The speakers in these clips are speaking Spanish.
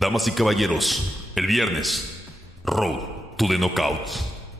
Damas y caballeros, el viernes, Road to the Knockout.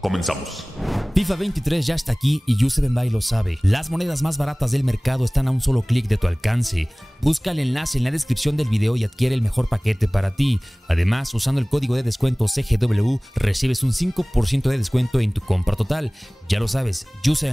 Comenzamos. FIFA 23 ya está aquí y Buy lo sabe. Las monedas más baratas del mercado están a un solo clic de tu alcance. Busca el enlace en la descripción del video y adquiere el mejor paquete para ti. Además, usando el código de descuento CGW, recibes un 5% de descuento en tu compra total. Ya lo sabes,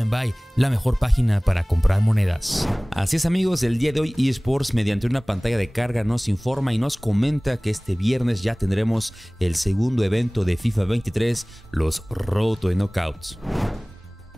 Buy, la mejor página para comprar monedas. Así es amigos, el día de hoy eSports mediante una pantalla de carga nos informa y nos comenta que este viernes ya tendremos el segundo evento de FIFA 23, los Roto de Knockouts.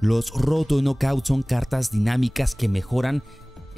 Los Roto Knockouts son cartas dinámicas que mejoran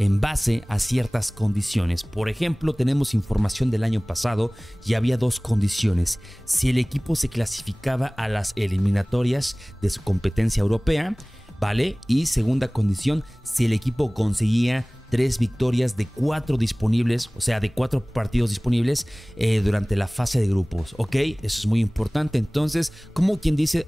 en base a ciertas condiciones. Por ejemplo, tenemos información del año pasado y había dos condiciones. Si el equipo se clasificaba a las eliminatorias de su competencia europea, ¿vale? Y segunda condición, si el equipo conseguía tres victorias de cuatro disponibles, o sea, de cuatro partidos disponibles eh, durante la fase de grupos, ¿ok? Eso es muy importante. Entonces, como quien dice,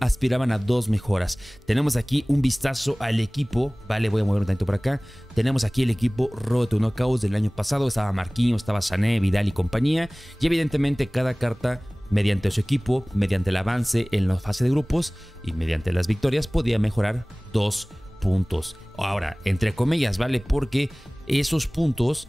aspiraban a dos mejoras. Tenemos aquí un vistazo al equipo, ¿vale? Voy a mover un tanto para acá. Tenemos aquí el equipo Roto Knockouts del año pasado. Estaba Marquinhos, estaba Sané, Vidal y compañía. Y evidentemente cada carta mediante su equipo, mediante el avance en la fase de grupos y mediante las victorias podía mejorar dos puntos. Ahora, entre comillas, ¿vale? Porque esos puntos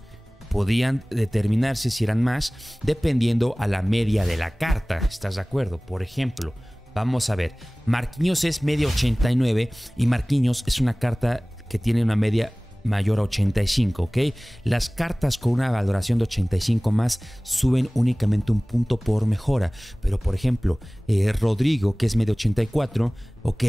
podían determinarse si eran más dependiendo a la media de la carta. ¿Estás de acuerdo? Por ejemplo, vamos a ver. Marquinhos es media 89 y Marquinhos es una carta que tiene una media mayor a 85, ¿ok? Las cartas con una valoración de 85 más suben únicamente un punto por mejora. Pero por ejemplo, eh, Rodrigo, que es medio 84, ¿ok?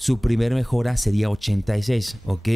su primer mejora sería 86, ¿ok?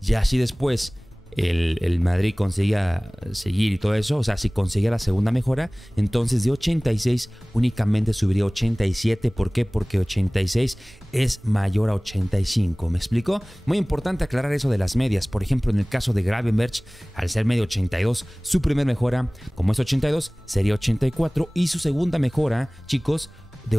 Ya así después el, Madrid conseguía seguir y todo eso, o sea, si conseguía la segunda mejora, entonces de 86 únicamente subiría 87. ¿Por qué? Porque 86 es mayor a 85. ¿Me explico? Muy importante aclarar eso de las medias. Por ejemplo, en el caso de Gravenberch, al ser medio 82, su primer mejora, como es 82, sería 84 y su segunda mejora, chicos, de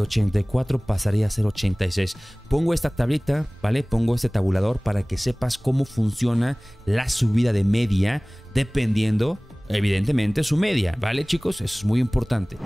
84 pasaría a ser 86. Pongo esta tablita, ¿vale? Pongo este tabulador para que sepas cómo funciona la subida de media dependiendo, evidentemente, su media, ¿vale chicos? Eso es muy importante.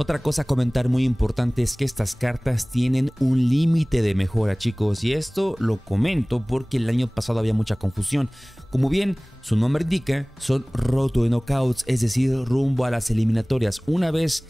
Otra cosa a comentar muy importante es que estas cartas tienen un límite de mejora chicos y esto lo comento porque el año pasado había mucha confusión. Como bien su nombre indica, son roto de knockouts, es decir, rumbo a las eliminatorias. Una vez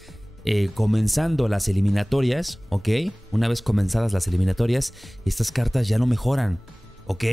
eh, comenzando las eliminatorias, ¿ok? Una vez comenzadas las eliminatorias, estas cartas ya no mejoran, ¿ok?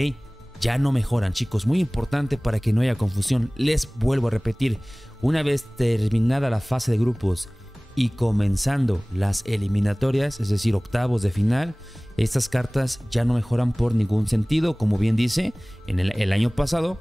Ya no mejoran, chicos. Muy importante para que no haya confusión. Les vuelvo a repetir, una vez terminada la fase de grupos y comenzando las eliminatorias, es decir, octavos de final, estas cartas ya no mejoran por ningún sentido. Como bien dice, en el año pasado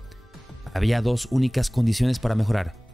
había dos únicas condiciones para mejorar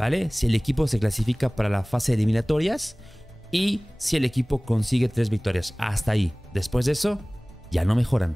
¿vale? Si el equipo se clasifica para la fase de eliminatorias y si el equipo consigue tres victorias. Hasta ahí. Después de eso, ya no mejoran.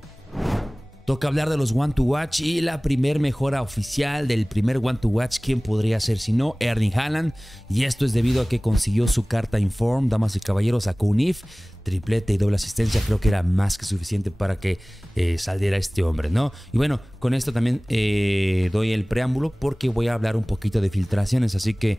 Toca hablar de los One to Watch y la primer mejora oficial del primer One to Watch. ¿Quién podría ser si no? Erling Haaland. Y esto es debido a que consiguió su carta Inform, damas y caballeros, a Kunif. Triplete y doble asistencia. Creo que era más que suficiente para que eh, saliera este hombre, ¿no? Y bueno, con esto también eh, doy el preámbulo porque voy a hablar un poquito de filtraciones. Así que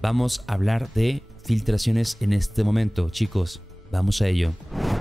vamos a hablar de filtraciones en este momento, chicos. Vamos a ello.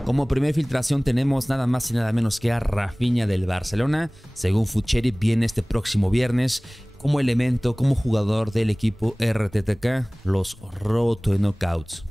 Como primer filtración tenemos nada más y nada menos que a Rafinha del Barcelona. Según Fucheri viene este próximo viernes como elemento, como jugador del equipo RTTK, los Roto Knockouts.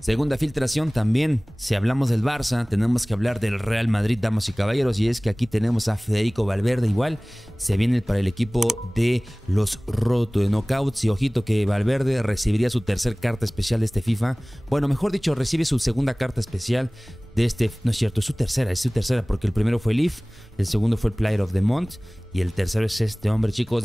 Segunda filtración también, si hablamos del Barça, tenemos que hablar del Real Madrid, damas y caballeros, y es que aquí tenemos a Federico Valverde igual, se viene para el equipo de los Roto de Knockouts, y ojito que Valverde recibiría su tercer carta especial de este FIFA, bueno, mejor dicho, recibe su segunda carta especial de este, no es cierto, es su tercera, es su tercera, porque el primero fue Leaf, el segundo fue el Player of the Month, y el tercero es este hombre, chicos,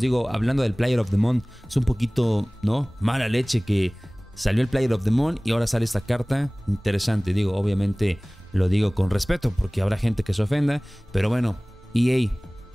digo, hablando del Player of the Month, es un poquito, ¿no? Mala leche que Salió el Player of the Moon y ahora sale esta carta. Interesante, digo, obviamente lo digo con respeto porque habrá gente que se ofenda, pero bueno, EA,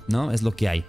¿no? Es lo que hay.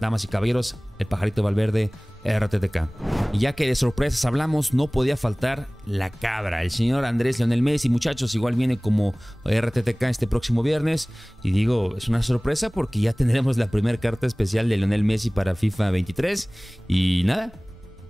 Damas y caballeros, el pajarito Valverde, RTTK. Y ya que de sorpresas hablamos, no podía faltar la cabra. El señor Andrés Leonel Messi, muchachos, igual viene como RTTK este próximo viernes. Y digo, es una sorpresa porque ya tendremos la primera carta especial de Leonel Messi para FIFA 23. Y nada,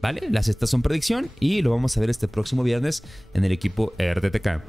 ¿vale? Las estas son predicción y lo vamos a ver este próximo viernes en el equipo RTTK.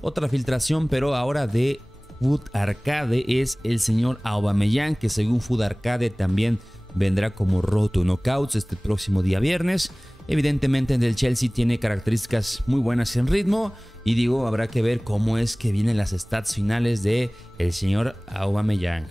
Otra filtración, pero ahora de Food Arcade es el señor Aubameyang, que según Food Arcade también vendrá como Roto Knockouts este próximo día viernes. Evidentemente el Chelsea tiene características muy buenas en ritmo y digo, habrá que ver cómo es que vienen las stats finales de el señor Aubameyang.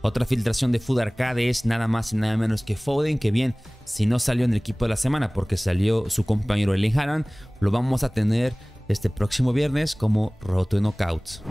Otra filtración de Food Arcade es nada más y nada menos que Foden, que bien, si no salió en el equipo de la semana porque salió su compañero Ellen Haran, lo vamos a tener este próximo viernes como Roto Knockouts.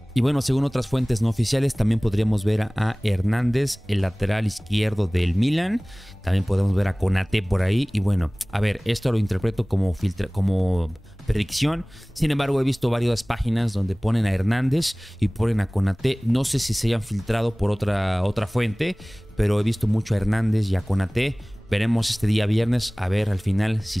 Y bueno, según otras fuentes no oficiales, también podríamos ver a, Hernández, el lateral izquierdo del Milan. También podemos ver a Conate por ahí. Y bueno, a ver, esto lo interpreto como, como predicción. Sin embargo, he visto varias páginas donde ponen a Hernández y ponen a Conate. No sé si se hayan filtrado por otra, otra fuente, pero he visto mucho a Hernández y a Conate. Veremos este día viernes a ver al final si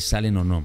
salen o no.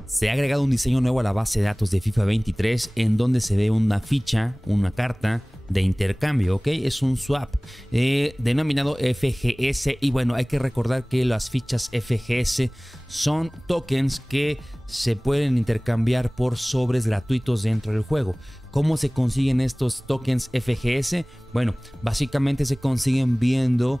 Se ha agregado un diseño nuevo a la base de datos de FIFA 23 en donde se ve una ficha, una carta de intercambio, ¿ok? Es un swap eh, denominado FGS y bueno, hay que recordar que las fichas FGS son tokens que se pueden intercambiar por sobres gratuitos dentro del juego. ¿Cómo se consiguen estos tokens FGS? Bueno, básicamente se consiguen viendo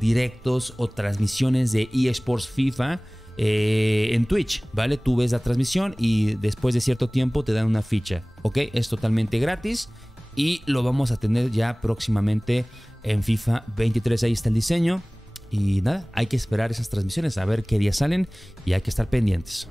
directos o transmisiones de eSports FIFA eh, en Twitch, ¿vale? Tú ves la transmisión y después de cierto tiempo te dan una ficha, ¿ok? Es totalmente gratis y lo vamos a tener ya próximamente en FIFA 23. Ahí está el diseño. Y nada, hay que esperar esas transmisiones a ver qué día salen y hay que estar pendientes.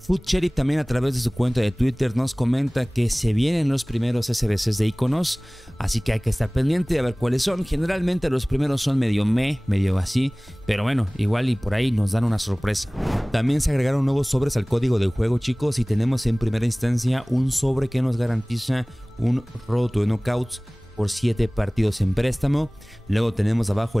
Food Cherry también a través de su cuenta de Twitter nos comenta que se vienen los primeros SBCs de iconos, así que hay que estar pendiente a ver cuáles son. Generalmente los primeros son medio me, medio así, pero bueno, igual y por ahí nos dan una sorpresa. También se agregaron nuevos sobres al código del juego, chicos, y tenemos en primera instancia un sobre que nos garantiza un roto de knockouts por 7 partidos en préstamo. Luego tenemos abajo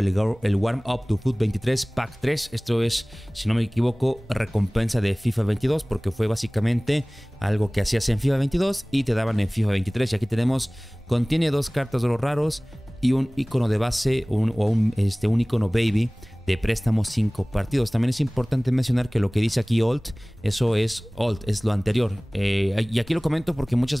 el, Warm Up to Foot 23 Pack 3. Esto es, si no me equivoco, recompensa de FIFA 22 porque fue básicamente algo que hacías en FIFA 22 y te daban en FIFA 23. Y aquí tenemos, contiene dos cartas de los raros y un icono de base o este, un icono baby de préstamo 5 partidos. También es importante mencionar que lo que dice aquí Alt, eso es Alt, es lo anterior. Eh, y aquí lo comento porque muchas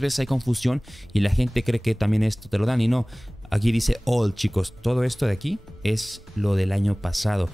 veces hay confusión y la gente cree que también esto te lo dan y no. Aquí dice Alt, chicos. Todo esto de aquí es lo del año pasado.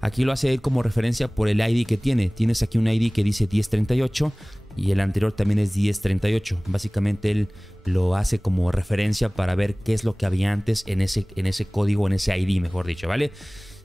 Aquí lo hace él como referencia por el ID que tiene. Tienes aquí un ID que dice 1038 y el anterior también es 1038. Básicamente él lo hace como referencia para ver qué es lo que había antes en ese, en ese código, en ese ID, mejor dicho, ¿vale?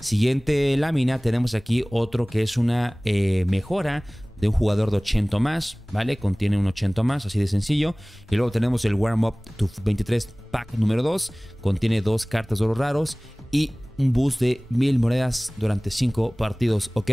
Siguiente lámina, tenemos aquí otro que es una eh, mejora de un jugador de 80 más, ¿vale? Contiene un 80 más, así de sencillo. Y luego tenemos el Warm Up to 23 Pack número 2, contiene dos cartas de oro raros y un boost de 1000 monedas durante 5 partidos, ¿ok?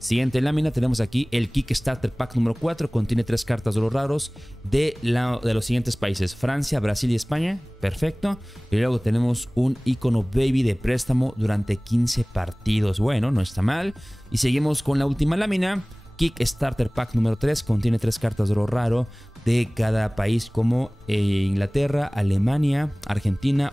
Siguiente lámina tenemos aquí el Kickstarter Pack número 4, contiene tres cartas de los raros de, de los siguientes países, Francia, Brasil y España, perfecto. Y luego tenemos un icono baby de préstamo durante 15 partidos, bueno, no está mal. Y seguimos con la última lámina, Kickstarter Pack número 3 contiene tres cartas de oro raro de cada país como eh, Inglaterra, Alemania, Argentina,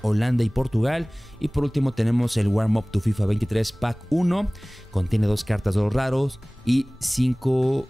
Holanda y Portugal. Y por último tenemos el Warm Up to FIFA 23 Pack 1. Contiene dos cartas de oro raros y cinco,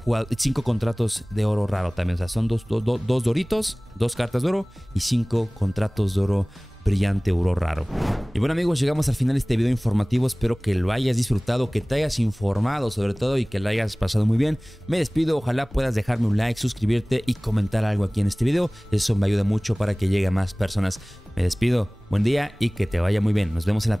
cinco contratos de oro raro también. O sea, son dos, dos doritos, dos cartas de oro y cinco contratos de oro brillante oro raro. Y bueno amigos, llegamos al final de este video informativo, espero que lo hayas disfrutado, que te hayas informado sobre todo y que lo hayas pasado muy bien. Me despido, ojalá puedas dejarme un like, suscribirte y comentar algo aquí en este video, eso me ayuda mucho para que llegue a más personas. Me despido, buen día y que te vaya muy bien, nos vemos en la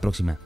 próxima.